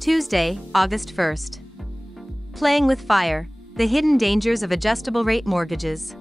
Tuesday, August 1st. Playing with fire, the hidden dangers of adjustable rate mortgages.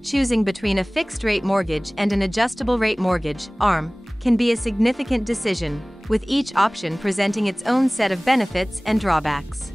Choosing between a fixed rate mortgage and an adjustable rate mortgage, ARM, can be a significant decision, with each option presenting its own set of benefits and drawbacks.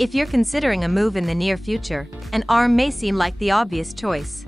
If you're considering a move in the near future, an ARM may seem like the obvious choice.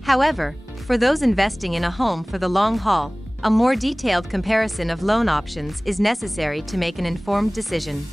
However, for those investing in a home for the long haul, a more detailed comparison of loan options is necessary to make an informed decision.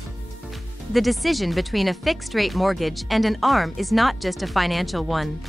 The decision between a fixed rate mortgage and an ARM is not just a financial one.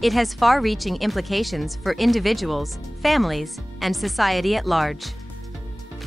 It has far reaching implications for individuals, families, and society at large.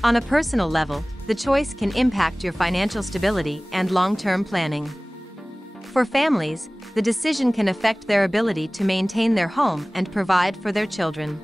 On a personal level, the choice can impact your financial stability and long term planning. For families, the decision can affect their ability to maintain their home and provide for their children.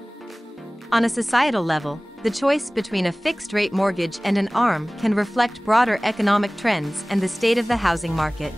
On a societal level, the choice between a fixed rate mortgage and an ARM can reflect broader economic trends and the state of the housing market.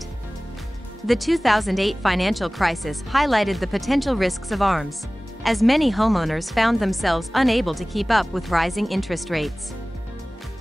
The 2008 financial crisis highlighted the potential risks of ARMs, as many homeowners found themselves unable to keep up with rising interest rates.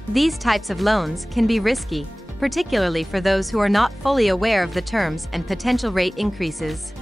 These types of loans can be risky, particularly for those who are not fully aware of the terms and potential rate increases.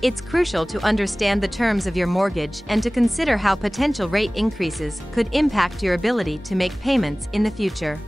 It's crucial to understand the terms of your mortgage and to consider how potential rate increases could impact your ability to make payments in the future.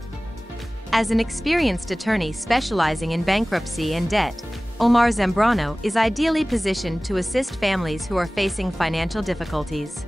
As an experienced attorney specializing in bankruptcy and debt, Omar Zambrano is ideally positioned to assist families who are facing financial difficulties.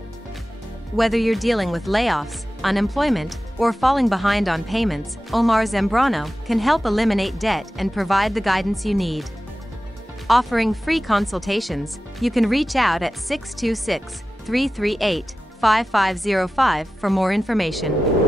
Whether you're dealing with layoffs, unemployment, or falling behind on payments, Omar Zambrano can help eliminate debt and provide the guidance you need. Offering free consultations, you can reach out at 626 338 5505 for more information.